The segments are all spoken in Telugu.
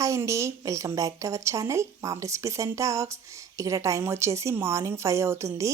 హాయ్ అండి. Welcome back to our channel mom recipes and talks. ఇక్కడ టైం వచ్చేసి మార్నింగ్ ఫైవ్ అవుతుంది.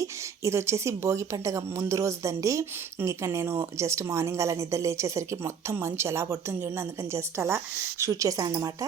ఇది వచ్చేసి భోగి పండగ ముందు రోజుదండి. ఇంకా నేను జస్ట్ మార్నింగ్ అలా నిద్ర లేచేసరికి మొత్తం మంచు ఎలా పడుతుంది చూడండి. అందుకని జస్ట్ అలా షూట్ చేశాను అనమాట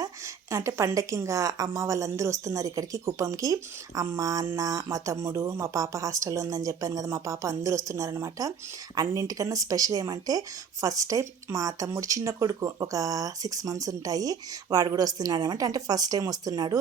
అంటే పండగకి ఇంకా అమ్మ వాళ్ళందరూ వస్తున్నారు ఇక్కడికి కుప్పంకి అమ్మ అన్న మా తమ్ముడు మా పాప హాస్టల్లో ఉందని చెప్పాను కదా మా పాప అందరూ వస్తున్నారనమాట అన్నింటికన్నా స్పెషల్ ఏమంటే ఫస్ట్ టైం మా తమ్ముడు చిన్న కొడుకు ఒక సిక్స్ మంత్స్ ఉంటాయి. వాడు కూడా వస్తుంది వస్తున్నాడు అనమాట అంటే ఫస్ట్ టైం వస్తున్నాడు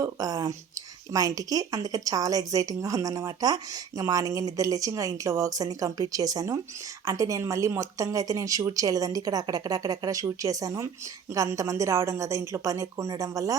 మా ఇంటికి. అందుకని చాలా ఎగ్జైటింగ్గా ఉందన్నమాట. ఇంకా మార్నింగ్ నిద్ర లేచి ఇంకా ఇంట్లో వర్క్స్ అన్నీ కంప్లీట్ చేశాను. అంటే నేను మళ్ళీ మొత్తంగా అయితే నేను షూట్ చేయలేదండి. ఇక్కడ అక్కడక్కడ అక్కడక్కడ షూట్ చేశాను. ఇంకా అంతమంది రావడం కదా ఇంట్లో పని ఎక్కువ ఉండడం వల్ల.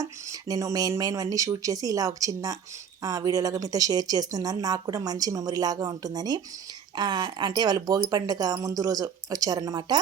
నేను మెయిన్ మెయిన్ అన్నీ షూట్ చేసి ఇలా ఒక చిన్న వీడియోలాగా మీతో షేర్ చేస్తున్నాను. నాకు కూడా మంచి మెమరీ లాగా ఉంటుందని. అంటే వాళ్ళు భోగి పండుగ ముందు రోజు వచ్చారన్నమాట.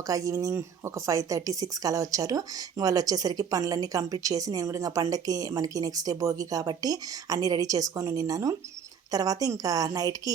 ఒక ఈవినింగ్ ఒక ఫైవ్ థర్టీ సిక్స్కి అలా వచ్చారు. వాళ్ళు వచ్చేసరికి పనులన్నీ కంప్లీట్ చేసి నేను కూడా ఇంకా పండగకి మనకి నెక్స్ట్ డే భోగి కాబట్టి అన్నీ రెడీ చేసుకొని నిన్నాను. తర్వాత ఇంకా నైట్కి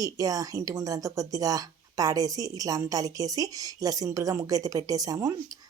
ఇంటి ముందరంతా కొద్దిగా పాడేసి ఇట్లా అంతా అలికేసి ఇలా సింపుల్గా ముగ్గు అయితే పెట్టేశాము.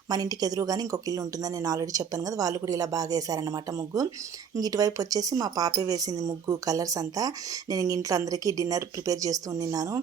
మన ఇంటికి ఎదురుగానే ఇంకొక ఇల్లు ఉంటుందని నేను ఆల్రెడీ చెప్పాను కదా వాళ్ళు కూడా ఇలా బాగా వేశారనమాట ముగ్గు. ఇంక ఇటువైపు వచ్చేసి మా పాపే వేసింది ముగ్గు కలర్స్ అంతా. నేను ఇంట్లో అందరికీ డిన్నర్ ప్రిపేర్ చేస్తూ ఉన్నాను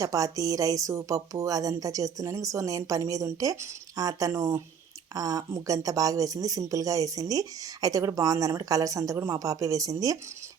చపాతీ రైసు పప్పు అదంతా చేస్తున్నాను. సో నేను పని మీద ఉంటే తను ముగ్గంతా బాగా వేసింది. సింపుల్గా వేసింది. అయితే కూడా బాగుందన్నమాట. కలర్స్ అంతా కూడా మా పాపే వేసింది.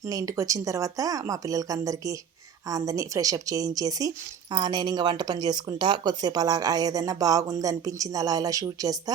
ఇంకా ఇంటికి వచ్చిన తర్వాత మా పిల్లలకి అందరికీ అందరినీ ఫ్రెష్ అప్ చేయించేసి నేను ఇంకా వంట పని చేసుకుంటా కొద్దిసేపు అలా ఏదైనా బాగుంది అనిపించింది అలా ఇలా షూట్ చేస్తా.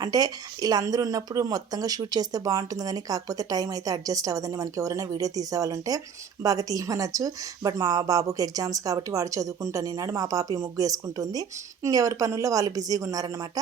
అంటే ఇలా అందరూ ఉన్నప్పుడు మొత్తంగా షూట్ చేస్తే బాగుంటుంది కానీ కాకపోతే టైం అయితే అడ్జస్ట్ అవ్వదండి. మనకి ఎవరైనా వీడియో తీసేవాళ్ళుంటే బాగా తీయమనొచ్చు. బట్ మా బాబుకి ఎగ్జామ్స్ కాబట్టి వాడు చదువుకుంటాను ఉన్నాడు మా పాప ఈ ముగ్గు వేసుకుంటుంది. ఇంకెవరి పనుల్లో వాళ్ళు బిజీగా ఉన్నారనమాట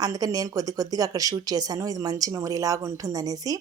అందుకని నేను కొద్ది కొద్దిగా అక్కడ షూట్ చేశాను. ఇది మంచి మెమరీ లాగా ఉంటుందనేసి.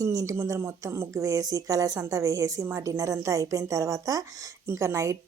ఇంటి ముందర మొత్తం ముగ్గు వేసి కలర్స్ అంతా వేసేసి మా డిన్నర్ అంతా అయిపోయిన తర్వాత ఇంకా నైట్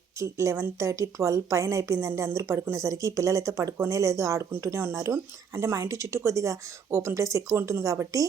లెవెన్ థర్టీ ట్వెల్వ్ పైన అయిపోయిందండి అందరూ పడుకునేసరికి. ఈ పిల్లలైతే పడుకోనే లేదు ఆడుకుంటూనే ఉన్నారు. అంటే మా ఇంటి చుట్టూ కొద్దిగా ఓపెన్ ప్లేస్ ఎక్కువ ఉంటుంది కాబట్టి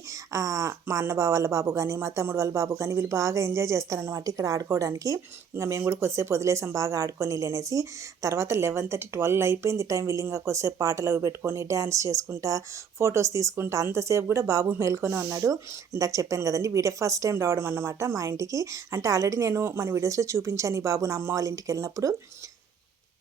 మా అన్న బా వాళ్ళ బాబు కానీ మా తమ్ముడు వాళ్ళ బాబు కానీ వీళ్ళు బాగా ఎంజాయ్ చేస్తారనమాట ఇక్కడ ఆడుకోవడానికి. ఇంకా మేము కూడా కొద్దిసేపు వదిలేసాం బాగా ఆడుకొని అనేసి. తర్వాత లెవెన్ థర్టీ ట్వెల్వ్ అయిపోయింది టైం వీళ్ళు ఇంకా కొద్దిసేపు పాటలు అవి పెట్టుకొని డ్యాన్స్ చేసుకుంటా ఫొటోస్ తీసుకుంటా అంతసేపు కూడా బాబు మేల్కొని ఉన్నాడు. ఇందాక చెప్పాను కదండి వీడే ఫస్ట్ టైం రావడం అన్నమాట మా ఇంటికి. అంటే ఆల్రెడీ నేను మన వీడియోస్లో చూపించాను ఈ బాబు నా అమ్మ వాళ్ళ ఇంటికి వెళ్ళినప్పుడు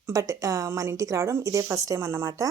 బట్ మన ఇంటికి రావడం ఇదే ఫస్ట్ టైం అన్నమాట.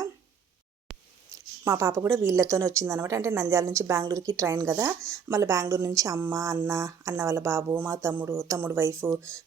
మా పాప కూడా వీళ్ళతోనే వచ్చిందనమాట అంటే నంద్యాల నుంచి బెంగళూరుకి ట్రైన్ కదా. మళ్ళీ బెంగళూరు నుంచి అమ్మ అన్న అన్న వాళ్ళ బాబు మా తమ్ముడు తమ్ముడు వైఫ్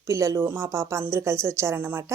పిల్లలు మా పాప అందరూ కలిసి వచ్చారన్నమాట.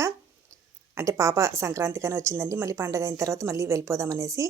అంటే పాప సంక్రాంతికనే వచ్చిందండి. మళ్ళీ పండగ అయిన తర్వాత మళ్ళీ వెళ్ళిపోదాం అనేసి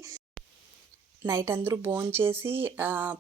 నైట్ అందరూ భోజనం చేసి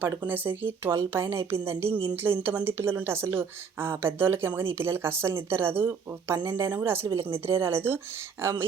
పడుకునేసరికి ట్వెల్వ్ పైన అయిపోయిందండి. ఇంక ఇంట్లో ఇంతమంది పిల్లలు ఉంటే అసలు ఆ, పెద్దోళ్ళకేమో కానీ ఈ పిల్లలకి అస్సలు నిద్ర రాదు. పన్నెండు అయినా కూడా అసలు వీళ్ళకి నిద్రే రాలేదు.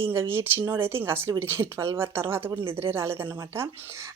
ఇంకా వీటి చిన్నోడైతే ఇంకా అసలు వీడికి ట్వెల్వ్ తర్వాత కూడా నిద్రే రాలేదన్నమాట.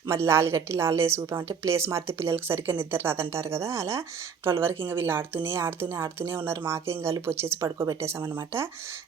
మరి లాలు కట్టి లాలు వేసి ఊపామంటే ప్లేస్ మారితే పిల్లలకి సరిగ్గా నిద్ర రాదంటారు కదా అలా. ట్వెల్వ్ వరకు ఇంకా వీళ్ళు ఆడుతూనే ఆడుతూనే ఆడుతూనే ఉన్నారు. మాకేం గలుపు వచ్చేసి పడుకోబెట్టేశామన్నమాట.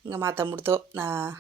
ఇంకా మా తమ్ముడితో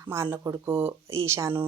మా అన్న కొడుకు ఈశాను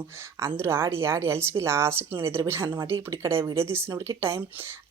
అందరూ ఆడి ఆడి అలసిపోయి లాస్ట్కి ఇంక నిద్రపోయినా అనమాట ఇప్పుడు ఇక్కడ వీడియో తీస్తున్నప్పటికి టైం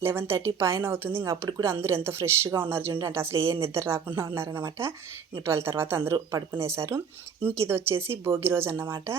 లెవెన్ థర్టీ పైన అవుతుంది. ఇంక అప్పుడు కూడా అందరూ ఎంత ఫ్రెష్గా ఉన్నారు చూడండి. అంటే అసలు ఏం నిద్ర రాకుండా ఉన్నారనమాట ఇంక ట్వెల్వ్ తర్వాత అందరూ పడుకునేశారు. ఇంక ఇది వచ్చేసి భోగి రోజు అన్నమాట.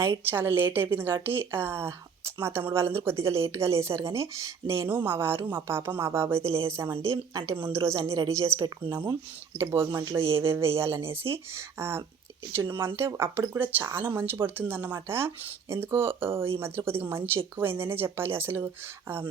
నైట్ చాలా లేట్ అయిపోయింది కాబట్టి మా తమ్ముడు వాళ్ళందరూ కొద్దిగా లేట్గా లేసారు కానీ నేను మా వారు మా పాప మా బాబు అయితే లేసామండి. అంటే ముందు రోజు అన్నీ రెడీ చేసి పెట్టుకున్నాము. అంటే భోగి మంటలో ఏవేవి వేయాలనేసి ఆ, అంటే అప్పటికి కూడా చాలా మంచు పడుతుందన్నమాట. ఎందుకో ఈ మధ్యలో కొద్దిగా మంచు ఎక్కువైందనే చెప్పాలి. అసలు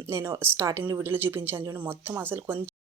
నేను స్టార్టింగ్లో వీడియోలో చూపించాను చూడండి మొత్తం అసలు కొంచెం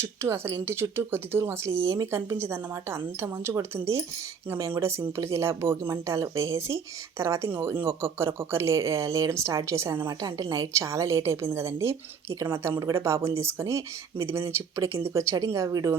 చుట్టూ అసలు ఇంటి చుట్టూ కొద్ది దూరం అసలు ఏమీ కనిపించదు అన్నమాట అంత మంచు పడుతుంది. ఇంకా మేము కూడా సింపుల్గా ఇలా భోగి మంటలు వేసి తర్వాత ఇంకో ఇంకొకరు ఒక్కొక్కరు లే లేయడం స్టార్ట్ చేశారనమాట అంటే నైట్ చాలా లేట్ అయిపోయింది కదండి. ఇక్కడ మా తమ్ముడు కూడా బాబుని తీసుకొని మిది మీద నుంచి ఇప్పుడే కిందికి వచ్చాడు. ఇంకా వీడు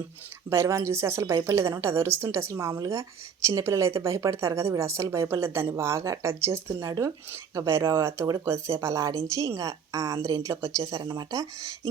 భైరవాన్ని చూసి అసలు భయపడలేదు అనమాట అది అరుస్తుంటే అసలు మామూలుగా చిన్నపిల్లలు అయితే భయపడతారు కదా వీడు అసలు భయపడలేదు. దాన్ని బాగా టచ్ చేస్తున్నాడు. ఇంకా భైరవాతో కూడా కొద్దిసేపు అలా ఆడించి ఇంకా అందరి అందరు ఇంట్లోకి వచ్చేసారనమాట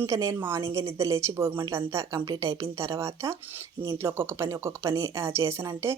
ఇంకా నేను మార్నింగే నిద్ర లేచి భోగిమంటలు అంతా కంప్లీట్ అయిపోయిన తర్వాత ఇంట్లో ఒక్కొక్క పని ఒక్కొక్క పని చేశానంటే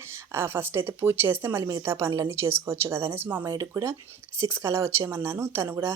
ఫస్ట్ అయితే పూజ చేస్తే మళ్ళీ మిగతా పనులన్నీ చేసుకోవచ్చు కదా అనేసి మా మైడ్కి కూడా సిక్స్కి అలా వచ్చేయమన్నాను. తను కూడా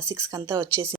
సిక్స్కి అంతా వచ్చేసి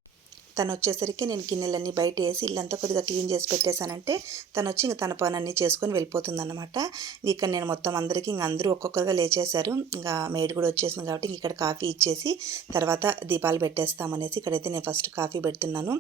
తను వచ్చేసరికి నేను గిన్నెలన్నీ బయట వేసి ఇల్లంతా కొద్దిగా క్లీన్ చేసి పెట్టేశానంటే తను వచ్చి ఇంక తన పని అన్నీ చేసుకొని వెళ్ళిపోతుంది అనమాట ఇక్కడ నేను మొత్తం అందరికీ ఇంక అందరూ ఒక్కొక్కరుగా లేచేశారు. ఇంకా మేడ్ కూడా వచ్చేసింది కాబట్టి ఇంక ఇక్కడ కాఫీ ఇచ్చేసి తర్వాత దీపాలు పెట్టేస్తామనేసి ఇక్కడైతే నేను ఫస్ట్ కాఫీ పెడుతున్నాను.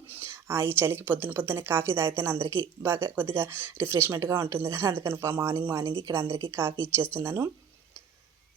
ఆ, ఈ చలికి పొద్దున పొద్దునే కాఫీ తాగితేనే అందరికీ బాగా కొద్దిగా రిఫ్రెష్మెంట్గా ఉంటుంది కదా అందుకని మార్నింగ్ మార్నింగ్ ఇక్కడ అందరికీ కాఫీ ఇచ్చేస్తున్నాను.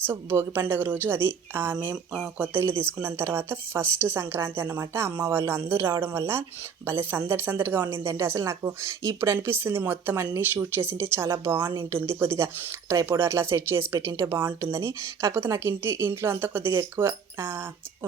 సో భోగి పండుగ రోజు అది మేము కొత్త ఇల్లు తీసుకున్న తర్వాత ఫస్ట్ సంక్రాంతి అన్నమాట. అమ్మ వాళ్ళు అందరూ రావడం వల్ల భలే సందడి సందడిగా ఉండిందండి. అసలు నాకు ఇప్పుడు అనిపిస్తుంది మొత్తం అన్నీ షూట్ చేసింటే చాలా బాగుంటుంది కొద్దిగా ట్రైపోడ్ అట్లా సెట్ చేసి పెట్టింటే బాగుంటుందని. కాకపోతే నాకు ఇంటి ఇంట్లో అంతా కొద్దిగా ఎక్కువ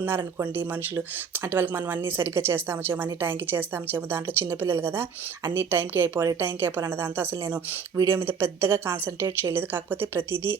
ఉన్నారనుకోండి మనుషులు. అంటే వాళ్ళకి మనం అన్నీ సరిగ్గా చేస్తాము చేయము అన్ని టైంకి చేస్తాము చేయము దాంట్లో చిన్నపిల్లలు కదా అన్ని టైంకి అయిపోవాలి టైంకి అయిపోవాలి అన్న దాంతో అసలు నేను వీడియో మీద పెద్దగా కాన్సన్ట్రేట్ చేయలేదు. కాకపోతే ప్రతిదీ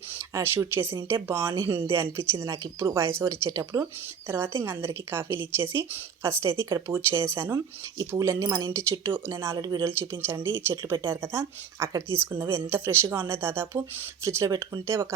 షూట్ చేసి నింటే బాగుంది అనిపించింది నాకు ఇప్పుడు వాయిస్ ఓవర్ ఇచ్చేటప్పుడు. తర్వాత ఇంక అందరికీ కాఫీలు ఇచ్చేసి ఫస్ట్ అయితే ఇక్కడ పూజ చేశాను. ఈ పూలన్నీ మన ఇంటి చుట్టూ నేను ఆల్రెడీ వీడియోలు చూపించానండి చెట్లు పెట్టారు కదా అక్కడ తీసుకున్నవి ఎంత ఫ్రెష్గా ఉన్నాయి దాదాపు ఫ్రిడ్జ్లో పెట్టుకుంటే ఒక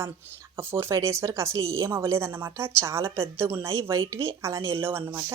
ఫోర్ ఫైవ్ డేస్ వరకు అసలు ఏం అవ్వలేదన్నమాట. చాలా పెద్దగా ఉన్నాయి వైట్వి అలానే ఎల్లో అనమాట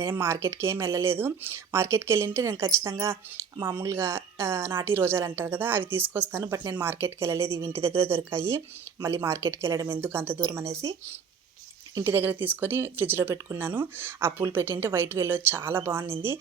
నేను మార్కెట్కి ఏం వెళ్ళలేదు. మార్కెట్కి వెళ్ళింటే నేను ఖచ్చితంగా మామూలుగా నాటి రోజాలు అంటారు కదా అవి తీసుకొస్తాను. బట్ నేను మార్కెట్కి వెళ్ళలేదు. ఇవి ఇంటి దగ్గర దొరికాయి. మళ్ళీ మార్కెట్కి వెళ్ళడం ఎందుకు అంత దూరం అనేసి. ఇంటి దగ్గర తీసుకొని ఫ్రిడ్జ్లో పెట్టుకున్నాను. ఆ పూలు పెట్టింటే వైట్ వేలో చాలా బాగుంది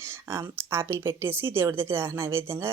ఆపిల్ పెట్టేసి దేవుడి దగ్గర నైవేద్యంగా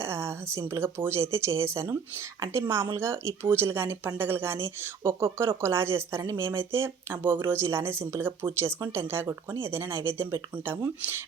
సింపుల్గా పూజ అయితే చేసేసాను. అంటే మామూలుగా ఈ పూజలు కానీ పండగలు కానీ ఒక్కొక్కరు ఒక్కోలా చేస్తారండి మేమైతే ఆ భోగి రోజు ఇలానే సింపుల్గా పూజ చేసుకొని టెంకాయ కొట్టుకొని ఏదైనా నైవేద్యం పెట్టుకుంటాము.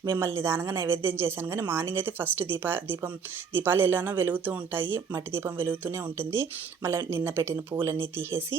మిమ్మల్ని నిదానంగా నైవేద్యం చేశాను కానీ మార్నింగ్ అయితే ఫస్ట్ దీప దీపం దీపాలు ఎలానో వెలుగుతూ ఉంటాయి. మట్టి దీపం వెలుగుతూనే ఉంటుంది. మళ్ళీ నిన్న పెట్టిన పువ్వులన్నీ తీసేసి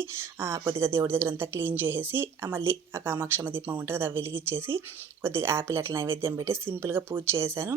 కొద్దిగా దేవుడి దగ్గర అంతా క్లీన్ చేసేసి మళ్ళీ ఆ కామాక్షమ్మ దీపం ఉంటుంది కదా అవి వెలిగించేసి కొద్దిగా యాపిల్ అట్లా నైవేద్యం పెట్టి సింపుల్గా పూజ చేశాను.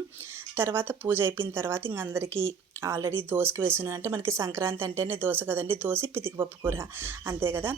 తర్వాత పూజ అయిపోయిన తర్వాత ఇంక అందరికీ ఆల్రెడీ దోశకి వేస్తున్నాను. అంటే మనకి సంక్రాంతి అంటేనే దోశ కదండి దోశ పితికిపప్పు కూర అంతే కదా.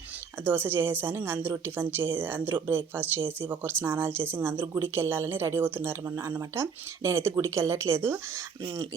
దోశ చేసేసాను ఇంక అందరూ టిఫిన్ చే అందరూ బ్రేక్ఫాస్ట్ చేసి ఒకరు స్నానాలు చేసి ఇంక అందరూ గుడికి వెళ్ళాలని రెడీ అవుతున్నారు అనమాట నేనైతే గుడికి వెళ్ళట్లేదు.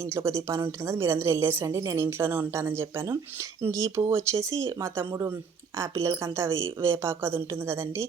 ఇంట్లో కొద్ది పని ఉంటుంది కదా మీరు అందరూ వెళ్ళేసండి నేను ఇంట్లోనే ఉంటానని చెప్పాను. ఇంక ఈ పువ్వు వచ్చేసి మా తమ్ముడు ఆ పిల్లలకంతా వేపాకు అది ఉంటుంది కదండి.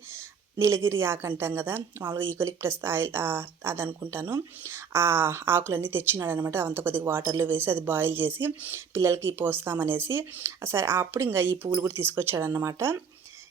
నీలగిరి ఆకు అంటాం కదా మామూలుగా ఈకోలిప్టస్ ఆయిల్ అది అనుకుంటాను ఆ ఆకులన్నీ తెచ్చినాడు అనమాట అంత కొద్దిగా వాటర్లో వేసి అది బాయిల్ చేసి పిల్లలకి పోస్తామనేసి సరే అప్పుడు ఇంకా ఈ పువ్వులు కూడా తీసుకొచ్చాడనమాట.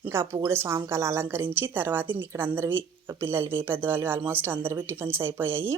ఇంకా ఆ పువ్వు కూడా స్వామికి అలా అలంకరించి తర్వాత ఇంక ఇక్కడ అందరివి పిల్లలవి పెద్దవాళ్ళు ఆల్మోస్ట్ అందరివి టిఫిన్స్ అయిపోయాయి.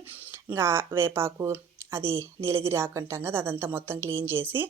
ఇంకా వేపాకు అది నీలగిరి ఆకు అంటాం కదా అదంతా మొత్తం క్లీన్ చేసి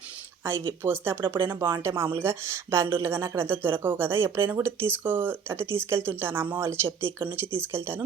అవి పోస్తే అప్పుడప్పుడైనా బాగుంటాయి. మామూలుగా బెంగళూరులో కానీ అక్కడంతా దొరకవు కదా. ఎప్పుడైనా కూడా తీసుకో అంటే తీసుకెళ్తుంటాను. అమ్మ వాళ్ళు చెప్తే ఇక్కడ నుంచి తీసుకెళ్తాను.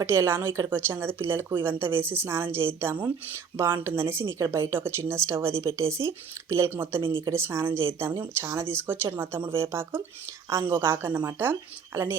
బట్ ఎలానో ఇక్కడికి వచ్చాం కదా పిల్లలకు ఇవంతా వేసి స్నానం చేయిద్దాము బాగుంటుందనేసి ఇక్కడ బయట ఒక చిన్న స్టవ్ అది పెట్టేసి పిల్లలకు మొత్తం ఇంక ఇక్కడే స్నానం చేయిద్దామని చాలా తీసుకొచ్చాడు మా తమ్ముడు వేపాకు. ఆ ఇంకొక ఆకు అన్నమాట. అలానే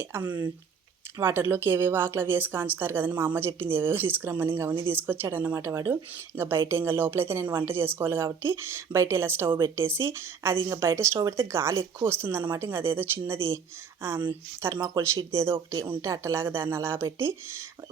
వాటర్లోకి ఏవేవో ఆకులు అవి వేసి కాంచుతారు కదని మా అమ్మ చెప్పింది ఏవేవో తీసుకురమ్మని ఇంకా అవన్నీ తీసుకొచ్చాడనమాట వాడు. ఇంకా బయట ఇంకా లోపలైతే నేను వంట చేసుకోవాలి కాబట్టి బయట ఇలా స్టవ్ పెట్టేసి అది ఇంకా బయట స్టవ్ పెడితే గాలి ఎక్కువ వస్తుందన్నమాట. ఇంకా అదేదో చిన్నది థర్మాకోల్ షీట్ ఏదో ఒకటి ఉంటే అట్టలాగా దాన్ని అలా పెట్టి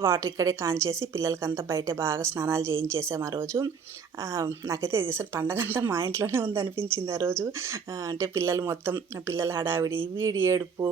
వాటర్ ఇక్కడే కాంచేసి పిల్లలకంతా బయట బాగా స్నానాలు చేయించేసాం ఆ రోజు. నాకైతే ఇది అసలు పండగ అంతా మా ఇంట్లోనే ఉందనిపించింది ఆ రోజు. అంటే పిల్లలు మొత్తం పిల్లల హడావిడి వీడి ఏడుపు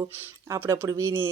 అప్పుడప్పుడు వీని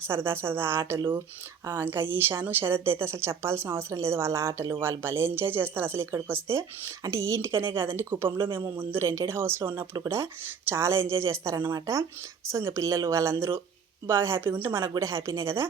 సరదా సరదా ఆటలు ఇంకా ఈశాను శరత్ అయితే అసలు చెప్పాల్సిన అవసరం లేదు వాళ్ళ ఆటలు వాళ్ళు భలే ఎంజాయ్ చేస్తారు అసలు ఇక్కడికి వస్తే. అంటే ఈ ఇంటికనే కాదండి కుప్పంలో మేము ముందు రెంటెడ్ హౌస్లో ఉన్నప్పుడు కూడా చాలా ఎంజాయ్ చేస్తారనమాట సో ఇంకా పిల్లలు వాళ్ళందరూ బాగా హ్యాపీగా ఉంటే మనకు కూడా హ్యాపీనే కదా.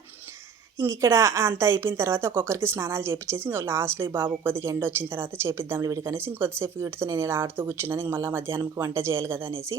ఇంక ఇక్కడ అంతా అయిపోయిన తర్వాత ఒక్కొక్కరికి స్నానాలు చేపించేసి ఇంకా లాస్ట్లో ఈ బాబు కొద్దిగా ఎండ వచ్చిన తర్వాత చేపిద్దాం వీడికి అనేసి ఇంకొద్దిసేపు వీటితో నేను ఇలా ఆడుతూ కూర్చున్నాను ఇంక మళ్ళీ మధ్యాహ్నంకి వంట చేయాలి కదా అనేసి.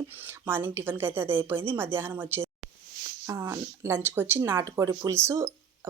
మార్నింగ్ టిఫిన్కి అయితే అది అయిపోయింది మధ్యాహ్నం వచ్చేసి లంచ్కి వచ్చి నాటుకోడి పులుసు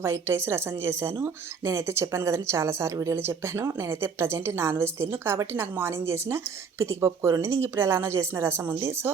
వైట్ రైస్ రసం చేశాను. నేనైతే చెప్పాను కదండి చాలాసార్లు వీడియోలో చెప్పాను. నేనైతే ప్రజెంట్ నాన్ వెజ్ తిన్ను. కాబట్టి నాకు మార్నింగ్ చేసిన పితికి పప్పు కూర ఉంది ఇంక ఇప్పుడు ఎలానో చేసిన రసం ఉంది. సో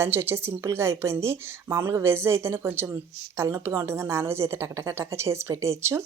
లంచ్ వచ్చేసి సింపుల్గా అయిపోయింది. మామూలుగా వెజ్ అయితేనే కొంచెం తలనొప్పిగా ఉంటుంది కానీ నాన్ వెజ్ అయితే టక టక టక చేసి పెట్టేయచ్చు.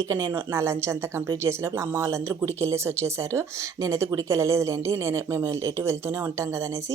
ఇంక నేను నా లంచ్ అంతా కంప్లీట్ చేసే లోపల అమ్మ వాళ్ళందరూ గుడికి వెళ్ళేసి వచ్చేసారు. నేనైతే గుడికి వెళ్ళలేదులేండి. నేను మేము ఎటు వెళ్తూనే ఉంటాం కదా అనేసి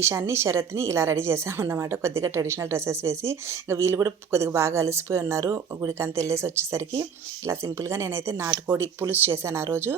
ఈశాన్ని శరత్ని ఇలా రెడీ చేసామన్నమాట. కొద్దిగా ట్రెడిషనల్ డ్రెస్సెస్ వేసి. ఇంకా వీళ్ళు కూడా కొద్దిగా బాగా అలసిపోయి ఉన్నారు. గుడికి అంతా వెళ్ళేసి వచ్చేసరికి ఇలా సింపుల్గా నేనైతే నాటుకోడి పులుసు చేశాను ఆ రోజు.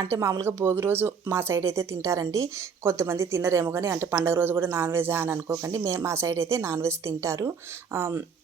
అంటే మామూలుగా భోగి రోజు మా సైడ్ అయితే తింటారండి. కొంతమంది తినరేమో కానీ అంటే పండగ రోజు కూడా నాన్ వెజ్ అని అనుకోకండి. మే మా సైడ్ అయితే నాన్ వెజ్ తింటారు.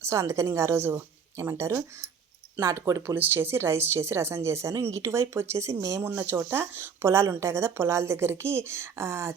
సో అందుకని ఇంకా ఆ రోజు ఏమంటారు? నాటుకోడి పులుసు చేసి రైస్ చేసి రసం చేశాను. ఇంక ఇటువైపు వచ్చేసి మేమున్న చోట పొలాలు ఉంటాయి కదా పొలాల దగ్గరికి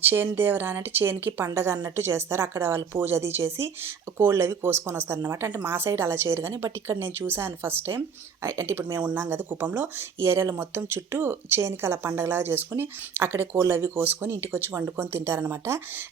చేను దేవరా అంటే చేనుకి పండగ అన్నట్టు చేస్తారు. అక్కడ వాళ్ళు పూజ అది చేసి కోళ్ళు అవి కోసుకొని వస్తారు అనమాట అంటే మా సైడ్ అలా చేయరు కానీ బట్ ఇక్కడ నేను చూశాను ఫస్ట్ టైం. అంటే ఇప్పుడు మేము ఉన్నాం కదా కుప్పంలో ఈ ఏరియాలో మొత్తం చుట్టూ చేనుకి అలా పండగలాగా చేసుకుని అక్కడే కోళ్ళు అవి కోసుకొని ఇంటికి వచ్చి వండుకొని తింటారనమాట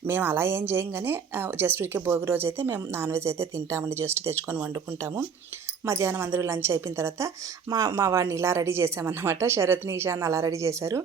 మేము అలా ఏం చేయంగానే జస్ట్ ఊరికే భోగి రోజు అయితే మేము నాన్ వెజ్ అయితే తింటామండి. జస్ట్ తెచ్చుకొని వండుకుంటాము. మధ్యాహ్నం అందరూ లంచ్ అయిపోయిన తర్వాత మా మా వాడిని ఇలా రెడీ చేసామన్నమాట శరత్ని ఈశాన్ అలా రెడీ చేశారు.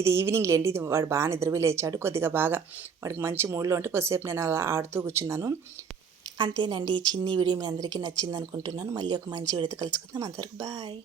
ఇది ఈవినింగ్ లేండి ఇది వాడు బాగా నిద్రవి లేచాడు. కొద్దిగా బాగా వాడికి మంచి మూడ్లో ఉంటే కొద్దిసేపు నేను అలా ఆడుతూ కూర్చున్నాను. అంతేనండి చిన్ని వీడియో మీ అందరికీ నచ్చింది అనుకుంటున్నాను మళ్ళీ ఒక మంచి వీడియోతో కలుసుకుందాం. అంతవరకు బాయ్.